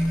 สวั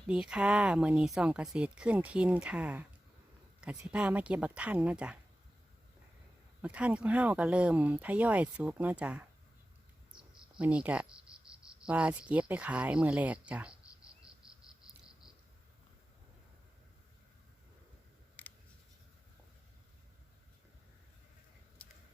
สดีค่ะเมื่อนี้ส่องเกษตรขึ้นทินค่ะกสิพามาเก็บบักท่านเนาะจ้ะบักท่านของเฮาก็เริ่มทยอยสุกเนาะจ้ะมื่อนี้ก็ว่าสเก็บไปขายมือแรกจ้ะ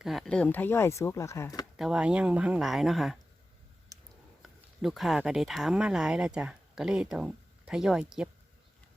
ก็เริ่มทยอยสุกแล้วค่ะ แต่ว่ายังบ่ทังหลายเนาะค่ะ ลูกค้าก็ได้ถามมาหลายแล้วจ้ะ ก็เลยต้องทยอยเก็บ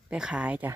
ไปขายจ้ะ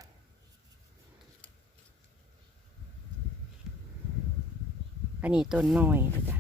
อันนี้ต้นหน่อยจ้ะ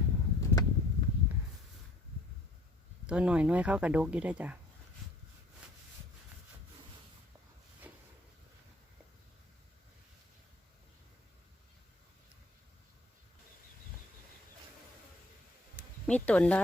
ต้นหน่อยน้อยเข้ากระดกอยู่ได้จ้ะ มีต้นละ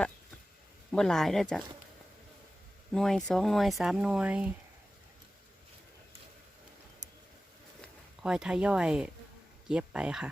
บ่หลายแล้วจ้ะหน่วยสองหน่วยสามหน่วย คอยทยอยเก็บไปค่ะ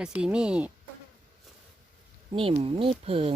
กะสีมีนิ่มมีเพิง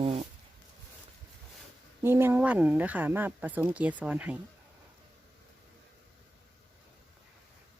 นี่แมงวันเด้อค่ะ มาผสมเกสรให้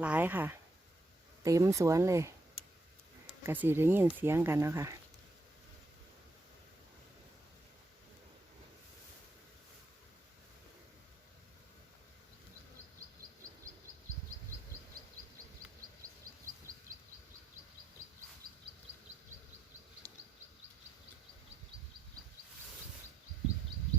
หลายค่ะ เต็มสวนเลยกะสีได้ยินเสียงกันเนาะค่ะ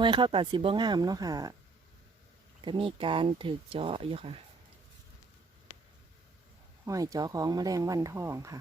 น่วยเข้ากับสีบ่งามเนาะค่ะ ก็มีการถือเจาะอยู่ค่ะ ห้อยเจาะของแมลงวันทองค่ะ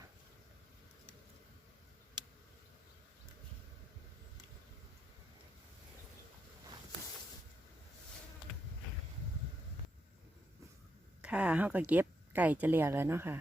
ค่ะเขาก็เก็บไก่จะเลียแล้วเนาะค่ะ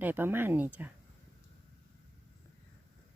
ได้ประมาณนี้จ้ะ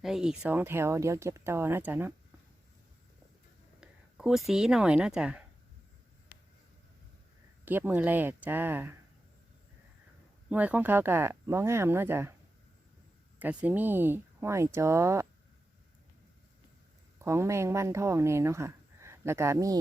ได้อีกสองแถว เดี๋ยวเก็บต่อนะจ๊ะเนาะคู่สีหน่อยนะจ๊ะเก็บมือแรกจ้าหน่วยของเขากะบ้องามเนาะจ้ะกะสิมี่ห้อยจ้อของแมงบ้านทองเนี่ยเนาะค่ะ แล้วก็มี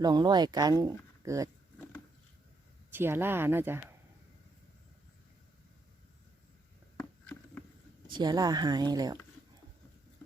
หลงร้อยการเกิดเชียร่าเนาะจ้ะ เชื้อราหายแล้ว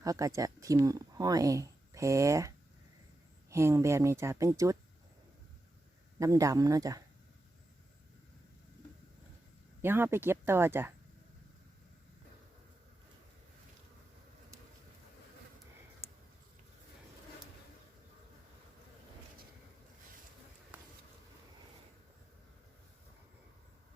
เขาก็จะทิมห้อยแผลแหงแบบนี้จ้ะเป็นจุดดำๆเนาะจ้ะเดี๋ยวเราไปเก็บต่อจ้ะ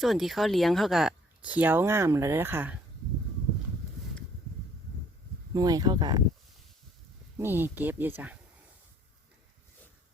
ส่วนที่เขาเลี้ยงเขาก็เขียวงามแล้วด้วยค่ะหน่วยเขาก็มีเก็บอยู่จ้ะ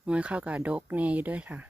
หน่วยเขาก็ดกแน่อยู่ด้วยค่ะ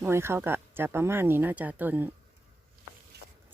หน่วยเขาก็จะประมาณนี้เนาะจ้ะต้น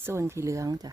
โซนที่เหลืองจ้ะ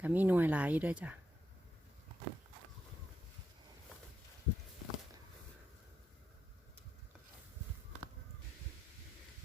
ก็มีหน่วยหลายด้วยจ้ะ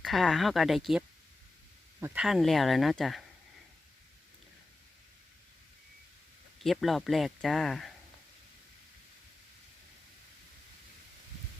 ค่ะเขาก็ได้เก็บบักท่านแล้วแล้วเนาะจ้ะเก็บรอบแรกจ้า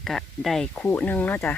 ก็ได้คู่หนึงเนาะจ้ะ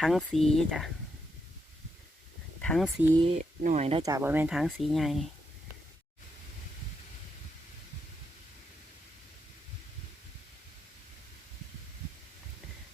ทั้งสีจ้ะทั้งสีหน่อยได้จ้ะบ่แม่นทั้งสีใหญ่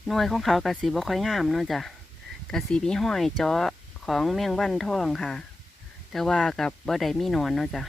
หน่วยของเขากะสีบ่ค่อยงามเนาะจ้ะกะสีมีห้อยเจาะของแมงวันทองค่ะ แต่ว่ากับบ่ได้มีนอนเนาะจ้ะ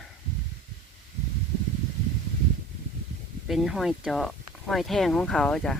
เป็นห้อยเจาะห้อยแท่งของเขาจ้ะ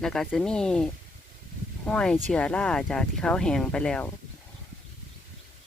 แล้วก็จะมีห้อยเชื้อราจ้ะที่เขาแห้งไปแล้ว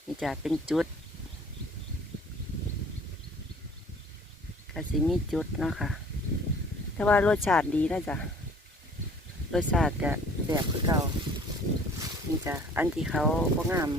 นี่จะเป็นจุดก็สิมีจุดเนาะค่ะ แต่ว่ารสชาติดีนะจ๊ะรสชาติก็แบบคือเก่านี่จ้ะอันที่เขาพงาม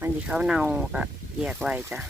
อันที่เขาเน่าก็แยกไว้จ้ะ